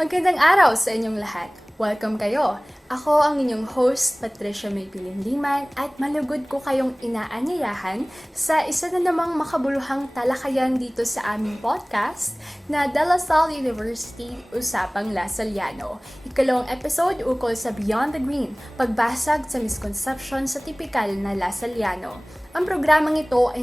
Magandang araw sa inyong lahat. Welcome kayo. Ako ang inyong host, Patricia May Pilindiman, at malugod ko kayong inaanyayahan sa isa na namang makabuluhang talakayan dito sa aming podcast na De La Salle University Usapang Lasaliano. Ikalawang episode ukol sa Beyond the Green, pagbasag sa misconception sa tipikal na Lasaliano. Ang programang ito ay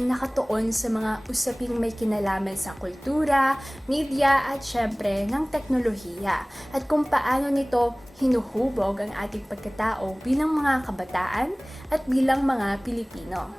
nakatuon sa mga usaping may kinalaman sa kultura, media at syempre ng teknolohiya at kung paano nito hinuhubog ang ating pagkatao bilang mga kabataan at bilang mga Pilipino.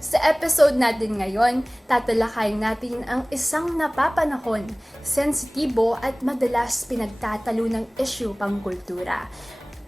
Sa episode natin ngayon, tatalakayin natin ang isang napapanahon, sensitibo at madalas pinagtatalo ng issue pang kultura.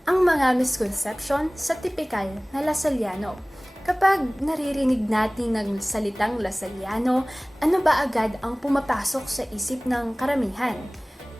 Ang mga misconception sa tipikal na Lasaliano. Kapag naririnig natin ng salitang Lasaliano, ano ba agad ang pumapasok sa isip ng karamihan?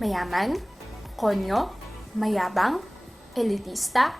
Mayaman? Konyo? Mayabang? Elitista?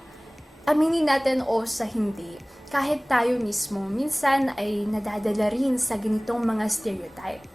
Aminin natin o sa hindi, kahit tayo mismo minsan ay nadadala rin sa ganitong mga stereotype.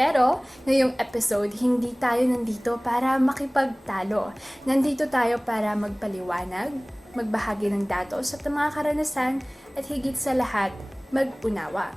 Pero, ngayong episode, hindi tayo nandito para makipagtalo. Nandito tayo para magpaliwanag, magbahagi ng datos at mga karanasan at higit sa lahat, mag-unawa.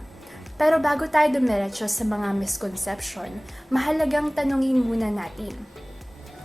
Pero bago tayo dumiretso sa mga misconception, mahalagang tanungin muna natin.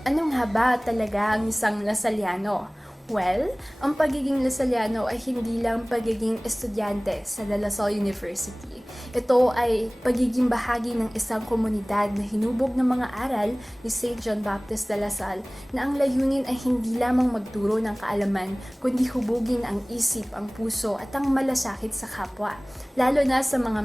Anong nga ba talaga ang isang Lasaliano? Well, ang pagiging Lasaliano ay hindi lang pagiging estudyante sa La Salle University. Ito ay pagiging bahagi ng isang komunidad na hinubog ng mga aral ni St. John Baptist de La Salle na ang layunin ay hindi lamang magturo ng kaalaman, kundi hubugin ang isip, ang puso at ang malasakit sa kapwa, lalo na sa mga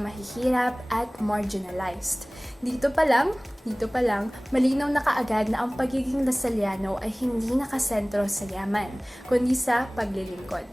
mahihirap at marginalized. Dito pa lang, dito pa lang, malinaw na kaagad na ang pagiging Lasaliano ay hindi nakasentro sa yaman, kundi sa paglilingkod.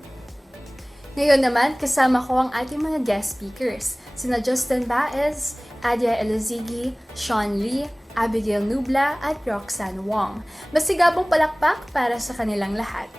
Ngayon naman, kasama ko ang ating mga guest speakers, sina Justin Baez, Adia Elizigi, Sean Lee, Abigail Nubla at Roxanne Wong. Masigabong palakpak para sa kanilang lahat.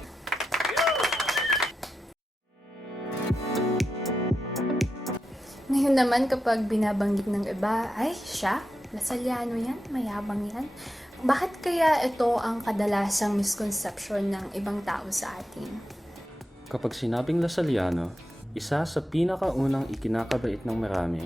Ngayon naman kapag binabanggit ng iba, ay siya, Lasaliano yan, mayabang yan. Bakit kaya ito ang kadalasang misconception ng ibang tao sa atin? Kapag sinabing Lasaliano, isa sa pinakaunang ikinakabait ng marami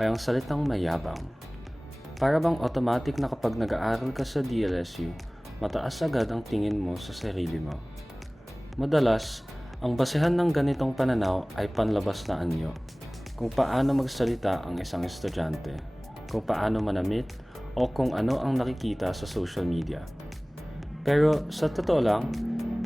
ay ang salitang mayabang. Para bang automatic na kapag nag-aaral ka sa DLSU, mataas agad ang tingin mo sa sarili mo. Madalas, ang basehan ng ganitong pananaw ay panlabas na anyo. Kung paano magsalita ang isang estudyante, kung paano manamit, o kung ano ang nakikita sa social media. Pero sa totoo lang,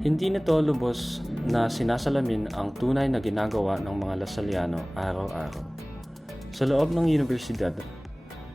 hindi nito lubos na sinasalamin ang tunay na ginagawa ng mga Lasaliano araw-araw. Sa loob ng universidad,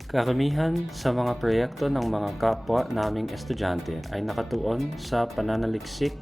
karamihan sa mga proyekto ng mga kapwa naming estudyante ay nakatuon sa pananaliksik,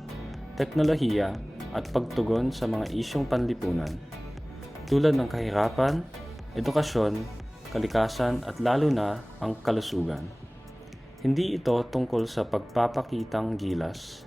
teknolohiya at pagtugon sa mga isyong panlipunan tulad ng kahirapan, edukasyon, kalikasan at lalo na ang kalusugan. Hindi ito tungkol sa pagpapakitang gilas,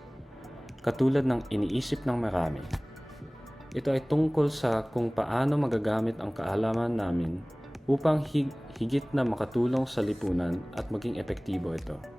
katulad ng iniisip ng marami. Ito ay tungkol sa kung paano magagamit ang kaalaman namin upang hig- higit na makatulong sa lipunan at maging epektibo ito.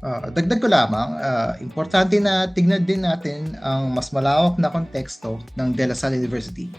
Ah, dagdag ko lamang, ah, importante na tignan din natin ang mas malawak na konteksto ng De La Salle University.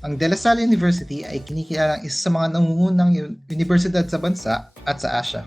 Ang De La Salle University ay kinikilalang isa sa mga nangungunang universidad sa bansa at sa Asia.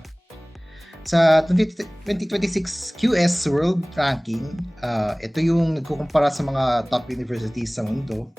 Sa 20 2026 QS World Ranking, ah, ito yung nagkukumpara sa mga top universities sa mundo.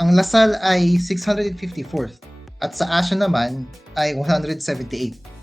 Ang Lasal ay 654th at sa Asia naman ay 178.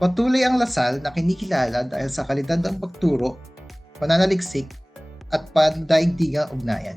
Patuloy ang Lasal na kinikilala dahil sa kalidad ng pagturo, pananaliksik, at pandaigdigang ugnayan.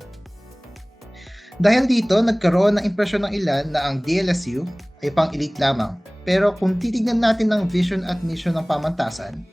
Dahil dito, nagkaroon ng impresyon ng ilan na ang DLSU ay pang-elite lamang. Pero kung titignan natin ng vision at mission ng pamantasan,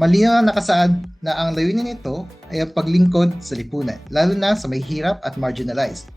malinaw na nakasaad na ang layunin nito ay ang paglingkod sa lipunan, lalo na sa may hirap at marginalized.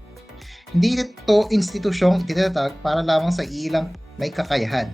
Hindi ito institusyong itinatag para lamang sa ilang may kakayahan,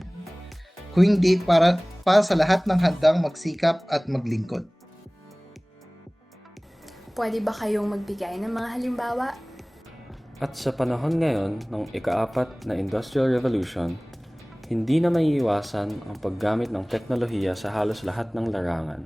kung hindi para, para sa lahat ng handang magsikap at maglingkod. Pwede ba kayong magbigay ng mga halimbawa? At sa panahon ngayon ng ikaapat na Industrial Revolution, hindi na maiiwasan ang paggamit ng teknolohiya sa halos lahat ng larangan.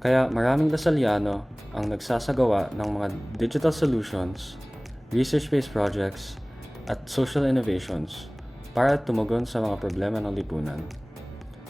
Kaya maraming Lasalliano ang nagsasagawa ng mga digital solutions, research-based projects, at social innovations para tumugon sa mga problema ng lipunan.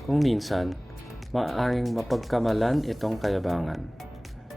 Kung minsan, maaaring mapagkamalan itong kayabangan.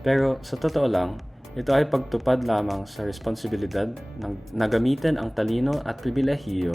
Pero sa totoo lang, ito ay pagtupad lamang sa responsibilidad ng nagamitin ang talino at pribilehiyo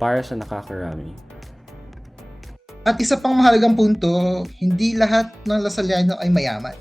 para sa nakakarami. At isa pang mahalagang punto, hindi lahat ng Lasaliano ay mayaman.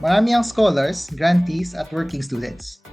Marami ang scholars, grantees, at working students.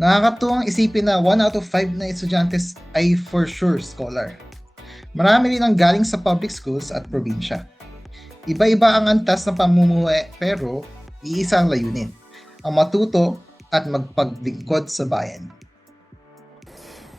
Nakakatuwang isipin na 1 out of 5 na estudyantes ay for sure scholar. Marami rin ang galing sa public schools at probinsya. Iba-iba ang antas ng pamumuhay pero iisa ang layunin, ang matuto at magpaglingkod sa bayan.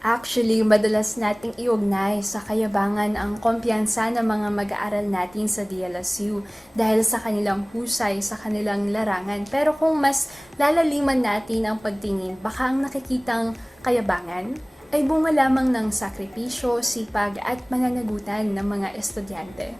Actually, madalas nating iugnay sa kayabangan ang kumpiyansa ng mga mag-aaral natin sa DLSU dahil sa kanilang husay sa kanilang larangan. Pero kung mas lalaliman natin ang pagtingin, baka ang nakikitang kayabangan ay bunga lamang ng sakripisyo, sipag at mananagutan ng mga estudyante.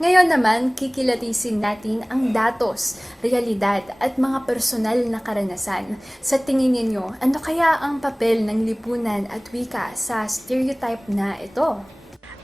Ngayon naman, kikilatisin natin ang datos, realidad at mga personal na karanasan. Sa tingin ninyo, ano kaya ang papel ng lipunan at wika sa stereotype na ito?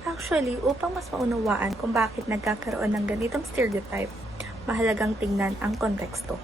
Actually, upang mas maunawaan kung bakit nagkakaroon ng ganitong stereotype, mahalagang tingnan ang konteksto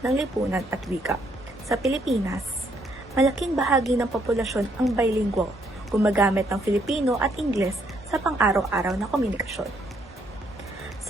ng lipunan at wika. Sa Pilipinas, malaking bahagi ng populasyon ang bilingual, gumagamit ng Filipino at Ingles sa pang-araw-araw na komunikasyon.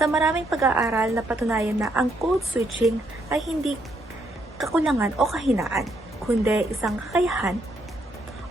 Sa maraming pag-aaral na patunayan na ang code switching ay hindi kakulangan o kahinaan, kundi isang kakayahan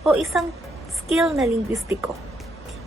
o isang skill na linguistiko.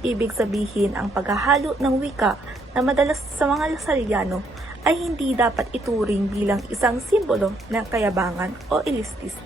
Ibig sabihin ang paghahalo ng wika na madalas sa mga Lasalliano ay hindi dapat ituring bilang isang simbolo ng kayabangan o elistis.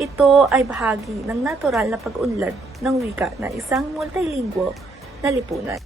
Ito ay bahagi ng natural na pag-unlad ng wika na isang multilingual na lipunan.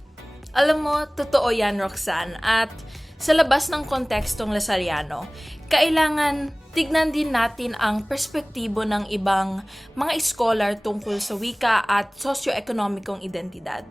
Alam mo, totoo yan, Roxanne. At sa labas ng kontekstong Lasaliano, kailangan tignan din natin ang perspektibo ng ibang mga scholar tungkol sa wika at socio-ekonomikong identidad.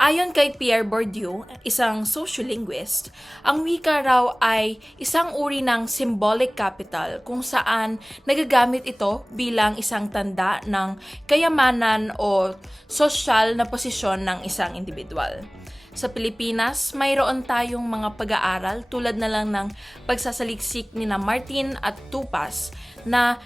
Ayon kay Pierre Bourdieu, isang sociolinguist, ang wika raw ay isang uri ng symbolic capital kung saan nagagamit ito bilang isang tanda ng kayamanan o sosyal na posisyon ng isang individual. Sa Pilipinas, mayroon tayong mga pag-aaral tulad na lang ng pagsasaliksik ni na Martin at Tupas na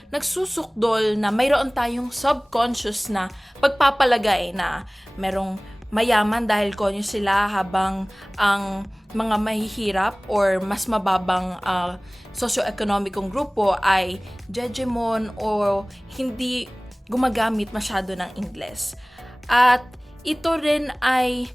nagsusukdol na mayroon tayong subconscious na pagpapalagay na merong mayaman dahil konyo sila habang ang mga mahihirap or mas mababang uh, socio-ekonomikong grupo ay Jejemon o hindi gumagamit masyado ng Ingles. At ito rin ay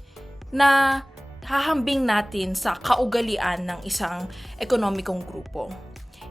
na hahambing natin sa kaugalian ng isang ekonomikong grupo.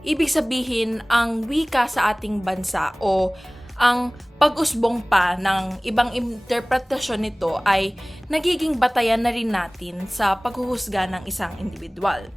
Ibig sabihin, ang wika sa ating bansa o ang pag-usbong pa ng ibang interpretasyon nito ay nagiging batayan na rin natin sa paghuhusga ng isang individual.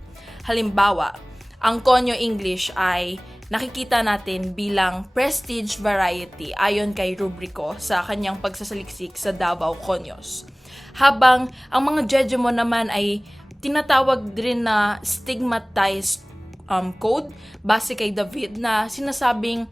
Halimbawa, ang Konyo English ay nakikita natin bilang prestige variety ayon kay Rubrico sa kanyang pagsasaliksik sa Davao Konyos habang ang mga Jejemon naman ay tinatawag din na stigmatized um, code base kay David na sinasabing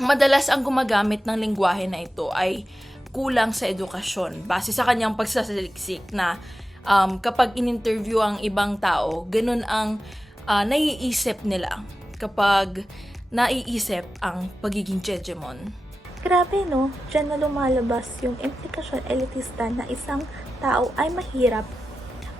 madalas ang gumagamit ng lingwahe na ito ay kulang sa edukasyon base sa kanyang pagsasaliksik na um, kapag in-interview ang ibang tao, ganun ang uh, naiisip nila kapag naiisip ang pagiging Jejemon. Grabe no, dyan na lumalabas yung implikasyon elitista na isang tao ay mahirap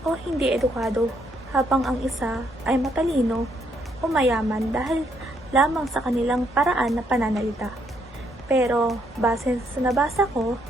o hindi edukado habang ang isa ay matalino o mayaman dahil lamang sa kanilang paraan na pananalita. Pero base sa nabasa ko,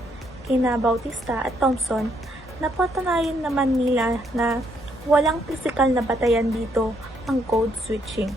kina Bautista at Thompson, napatunayan naman nila na walang physical na batayan dito ang code switching.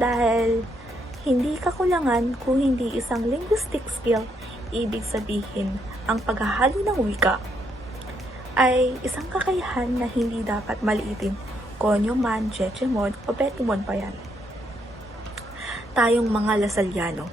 Dahil hindi kakulangan kung hindi isang linguistic skill, ibig sabihin ang paghahalo ng wika ay isang kakayahan na hindi dapat maliitin, konyo man, jejemon o betimon pa yan. Tayong mga Lasalyano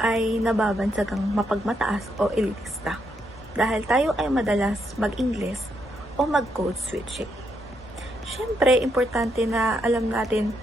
ay nababansagang mapagmataas o elitista dahil tayo ay madalas mag-Ingles o mag-code switching. Siyempre, importante na alam natin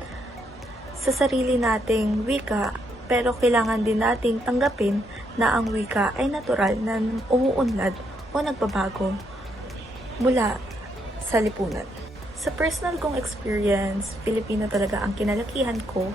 sa sarili nating wika pero kailangan din nating tanggapin na ang wika ay natural na umuunlad o nagbabago mula sa lipunan. Sa personal kong experience, Filipino talaga ang kinalakihan ko.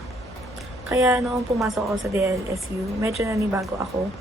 Kaya noong pumasok ako sa DLSU, medyo nanibago ako.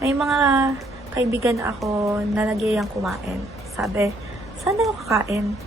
May mga kaibigan ako na nagyayang kumain. Sabi, saan na kakain?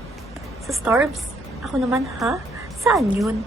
Sa Starbs? Ako naman, ha? Saan yun?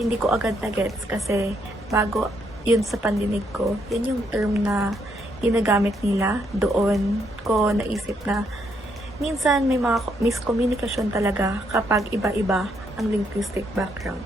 Hindi ko agad na-gets kasi bago yun sa pandinig ko, yun yung term na ginagamit nila. Doon ko naisip na minsan may mga miscommunication talaga kapag iba-iba ang linguistic background.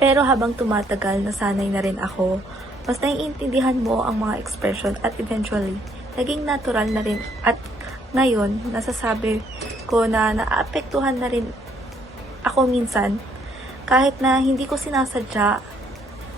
Pero habang tumatagal, nasanay na rin ako. Mas naiintindihan mo ang mga expression at eventually, naging natural na rin. At ngayon, nasasabi ko na naapektuhan na rin ako minsan kahit na hindi ko sinasadya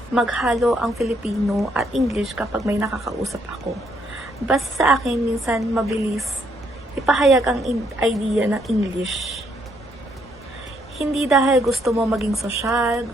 maghalo ang Filipino at English kapag may nakakausap ako. Basta sa akin, minsan mabilis ipahayag ang idea ng English. Hindi dahil gusto mo maging sosyal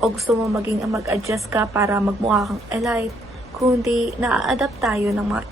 o gusto mo maging mag-adjust ka para magmukha kang elite, kundi na-adapt tayo ng mga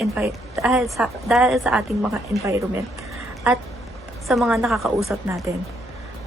dahil sa, dahil sa ating mga environment at sa mga nakakausap natin.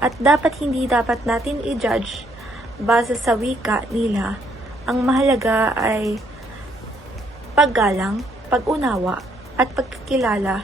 At dapat hindi dapat natin i-judge base sa wika nila. Ang mahalaga ay paggalang, pag-unawa, at pagkakilala.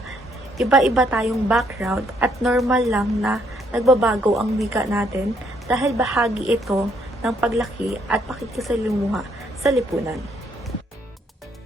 Iba-iba tayong background at normal lang na nagbabago ang wika natin dahil bahagi ito ng paglaki at pakikisalimuha sa lipunan.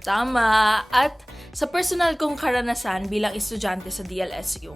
Tama. At sa personal kong karanasan bilang estudyante sa DLSU,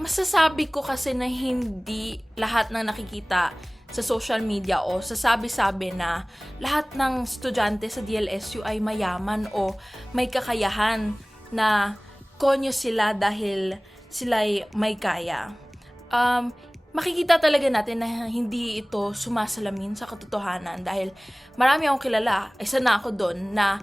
masasabi ko kasi na hindi lahat ng nakikita sa social media o sa sabi-sabi na lahat ng estudyante sa DLSU ay mayaman o may kakayahan na konyo sila dahil sila'y may kaya. Um, makikita talaga natin na hindi ito sumasalamin sa katotohanan dahil marami akong kilala, isa na ako doon, na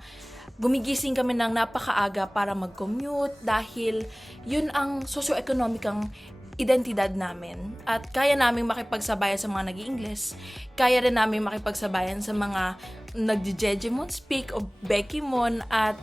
gumigising kami ng napakaaga para mag-commute dahil yun ang socio-economicang identidad namin. At kaya namin makipagsabayan sa mga nag english Kaya rin namin makipagsabayan sa mga nagdi-Jejemon speak o Beckymon at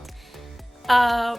ah,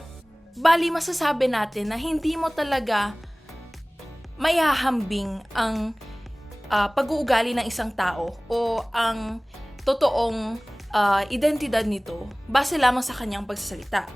bali masasabi natin na hindi mo talaga mayahambing ang ah, pag-uugali ng isang tao o ang totoong ah, identidad nito base lamang sa kanyang pagsasalita.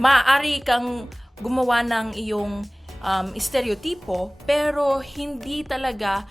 Maaari kang gumawa ng iyong um, stereotipo pero hindi talaga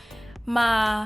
ma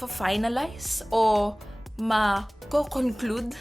finalize o ma-conclude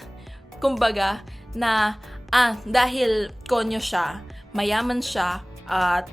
kumbaga na ah dahil konyo siya mayaman siya at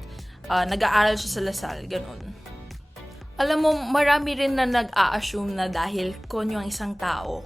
ah, nag-aaral siya sa Lasal ganun alam mo marami rin na nag-a-assume na dahil konyo ang isang tao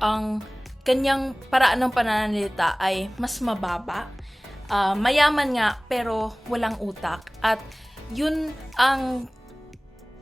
ang kanyang paraan ng pananalita ay mas mababa. Ah, mayaman nga pero walang utak. At yun ang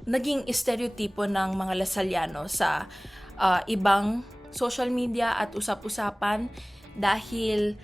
naging stereotipo ng mga Lasalyano sa ah, ibang social media at usap-usapan dahil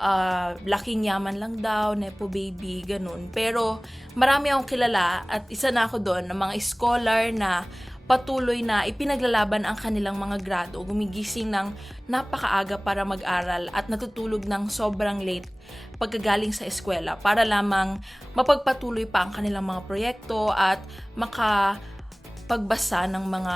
ah, laking yaman lang daw, nepo baby, ganun. Pero marami akong kilala at isa na ako doon ng mga scholar na patuloy na ipinaglalaban ang kanilang mga grado, gumigising ng napakaaga para mag-aral at natutulog ng sobrang late pagkagaling sa eskwela para lamang mapagpatuloy pa ang kanilang mga proyekto at makapagbasa ng mga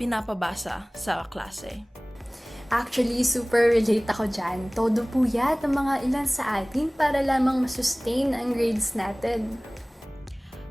pinapabasa sa klase. Actually, super relate ako dyan. Todo puyat ang mga ilan sa atin para lamang masustain ang grades natin.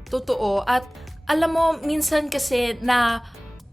Totoo. At alam mo, minsan kasi na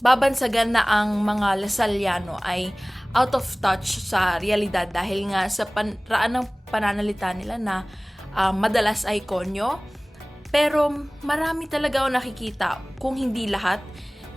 babansagan na ang mga Lasalyano ay out of touch sa realidad dahil nga sa paraan ng pananalita nila na ah, madalas ay konyo. Pero marami talaga ako nakikita, kung hindi lahat,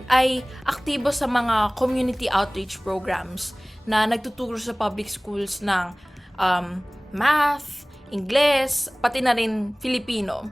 ay aktibo sa mga community outreach programs na nagtuturo sa public schools ng um, math, Ingles, pati na rin Filipino.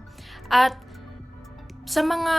At sa mga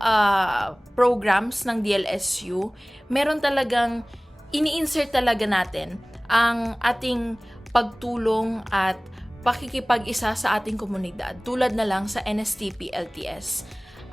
ah, programs ng DLSU, meron talagang ini-insert talaga natin ang ating pagtulong at pakikipag-isa sa ating komunidad tulad na lang sa NSTP LTS.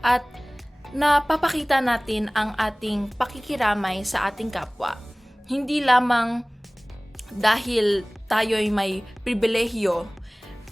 At napapakita natin ang ating pakikiramay sa ating kapwa. Hindi lamang dahil tayo'y may pribilehyo,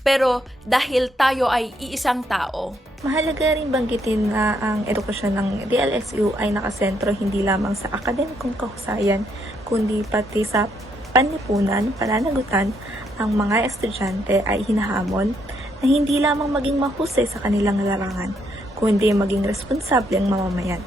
pero dahil tayo ay iisang tao, Mahalaga rin banggitin na ang edukasyon ng DLSU ay nakasentro hindi lamang sa akademikong kahusayan, kundi pati sa panlipunan, pananagutan, ang mga estudyante ay hinahamon na hindi lamang maging mahusay sa kanilang larangan, kundi maging responsable ang mamamayan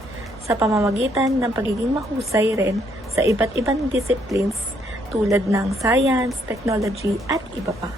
sa pamamagitan ng pagiging mahusay rin sa iba't ibang disciplines tulad ng science, technology at iba pa.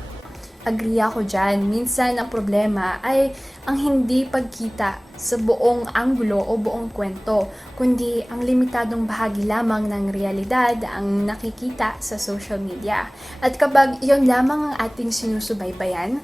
Agree ako dyan. Minsan ang problema ay ang hindi pagkita sa buong anggulo o buong kwento, kundi ang limitadong bahagi lamang ng realidad ang nakikita sa social media. At kapag iyon lamang ang ating sinusubaybayan,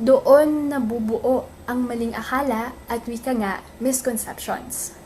doon nabubuo ang maling akala at wika nga, misconceptions.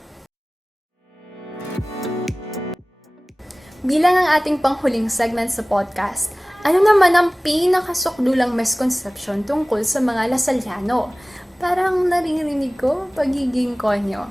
Bilang ang ating panghuling segment sa podcast, ano naman ang pinakasukdulang misconception tungkol sa mga Lasalliano? Parang naririnig ko pagiging konyo.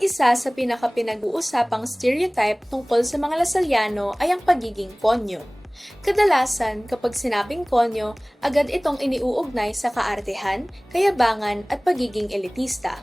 Isa sa pinaka-pinag-uusapang stereotype tungkol sa mga Lasalliano ay ang pagiging konyo. Kadalasan, kapag sinabing konyo, agad itong iniuugnay sa kaartehan, kayabangan at pagiging elitista.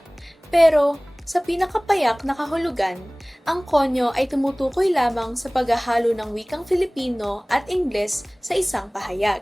Pero, sa pinakapayak na kahulugan, ang konyo ay tumutukoy lamang sa paghahalo ng wikang Filipino at Ingles sa isang pahayag.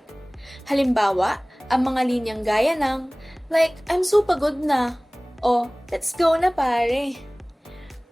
Halimbawa, ang mga linyang gaya ng, like, I'm so pagod na, o, let's go na pare.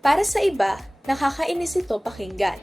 Para sa iba, nakakainis ito pakinggan.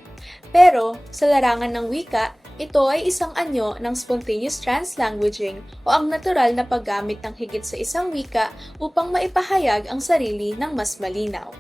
Pero, sa larangan ng wika, ito ay isang anyo ng spontaneous translanguaging o ang natural na paggamit ng higit sa isang wika upang maipahayag ang sarili ng mas malinaw.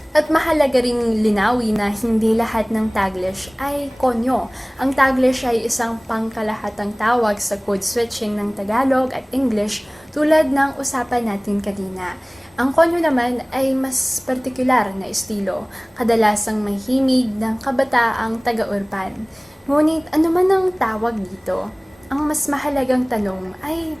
At mahalaga ring linawi na hindi lahat ng Taglish ay konyo. Ang Taglish ay isang pangkalahatang tawag sa code switching ng Tagalog at English tulad ng usapan natin kanina. Ang konyo naman ay mas partikular na estilo, kadalasang may himig ng kabataang taga-urban. Ngunit ano man ang tawag dito, ang mas mahalagang tanong ay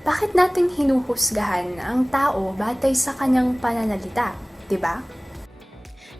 bakit natin hinuhusgahan ang tao batay sa kanyang pananalita, 'di ba?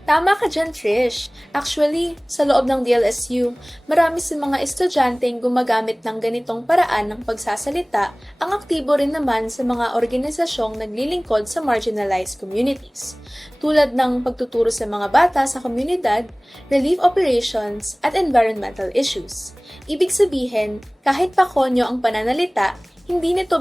Tama ka dyan, Trish. Actually, sa loob ng DLSU, marami sa mga estudyanteng gumagamit ng ganitong paraan ng pagsasalita, ang aktibo rin naman sa mga organisasyong naglilingkod sa marginalized communities, tulad ng pagtuturo sa mga bata sa komunidad, relief operations, at environmental issues. Ibig sabihin, kahit pa konyo ang pananalita, hindi nito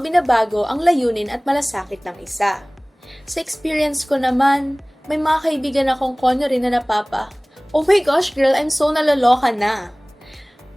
binabago ang layunin at malasakit ng isa. Sa experience ko naman, may mga kaibigan akong konyo rin na napapa. Oh my gosh, girl, I'm so naloloka na.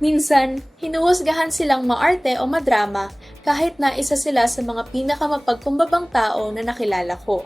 Minsan, hinuhusgahan silang maarte o madrama kahit na isa sila sa mga pinakamapagkumbabang tao na nakilala ko.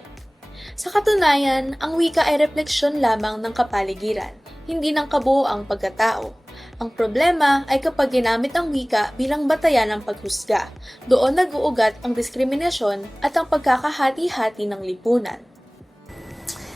Sa katunayan, ang wika ay refleksyon lamang ng kapaligiran, hindi ng kabuoang pagkatao. Ang problema ay kapag ginamit ang wika bilang batayan ng paghusga, doon nag-uugat ang diskriminasyon at ang pagkakahati-hati ng lipunan.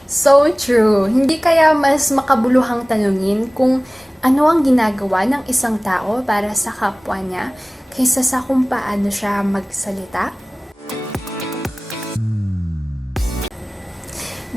So true. Hindi kaya mas makabuluhang tanungin kung ano ang ginagawa ng isang tao para sa kapwa niya kaysa sa kung paano siya magsalita?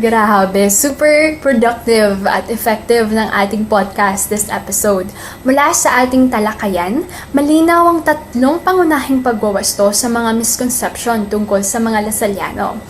Grabe, super productive at effective ng ating podcast this episode. Mula sa ating talakayan, malinaw ang tatlong pangunahing pagwawasto sa mga misconception tungkol sa mga Lasalliano.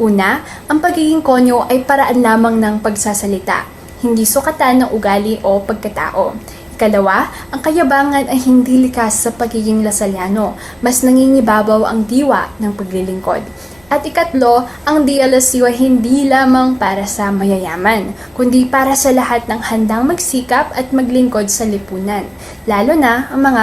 Una, ang pagiging konyo ay paraan lamang ng pagsasalita, hindi sukatan ng ugali o pagkatao. Ikalawa, ang kayabangan ay hindi likas sa pagiging Lasalliano, mas nangingibabaw ang diwa ng paglilingkod. At ikatlo, ang DLSU ay hindi lamang para sa mayayaman, kundi para sa lahat ng handang magsikap at maglingkod sa lipunan, lalo na ang mga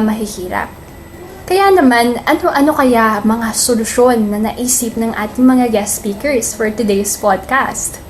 mahihirap. Kaya naman, ano-ano kaya mga solusyon na naisip ng ating mga guest speakers for today's podcast?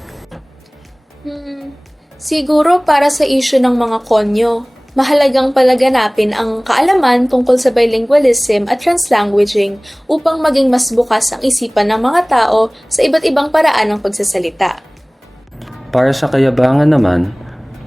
Hmm, siguro para sa issue ng mga konyo, mahalagang palaganapin ang kaalaman tungkol sa bilingualism at translanguaging upang maging mas bukas ang isipan ng mga tao sa iba't ibang paraan ng pagsasalita. Para sa kayabangan naman,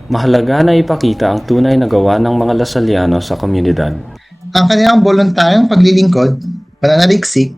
Mahalaga na ipakita ang tunay na gawa ng mga Lasalliano sa komunidad. Ang kanilang voluntaryong paglilingkod, pananaliksik,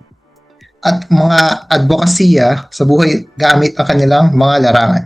at mga advokasya sa buhay gamit ang kanilang mga larangan.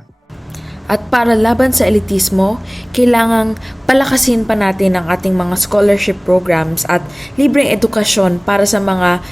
At para laban sa elitismo, kailangang palakasin pa natin ang ating mga scholarship programs at libreng edukasyon para sa mga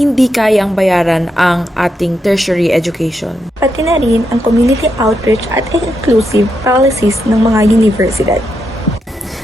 hindi kayang bayaran ang ating tertiary education. Pati na rin ang community outreach at inclusive policies ng mga universidad.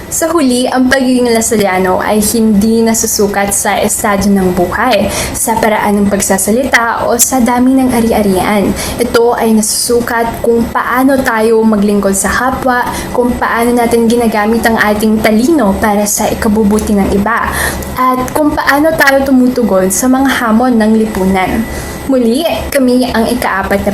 Sa huli, ang pagiging Lasalliano ay hindi nasusukat sa estadyo ng buhay, sa paraan ng pagsasalita o sa dami ng ari-arian. Ito ay nasusukat kung paano tayo maglingkod sa kapwa, kung paano natin ginagamit ang ating talino para sa ikabubuti ng iba, at kung paano tayo tumutugon sa mga hamon ng lipunan. Muli, kami ang ikaapat na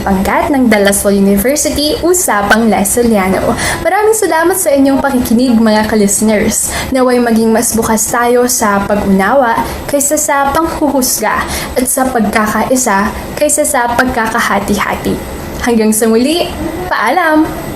pangkat ng De La Salle University, Usapang Lasalliano. Maraming salamat sa inyong pakikinig mga ka-listeners. Naway maging mas bukas tayo sa pag-unawa kaysa sa panghuhusga at sa pagkakaisa kaysa sa pagkakahati-hati. Hanggang sa muli, paalam!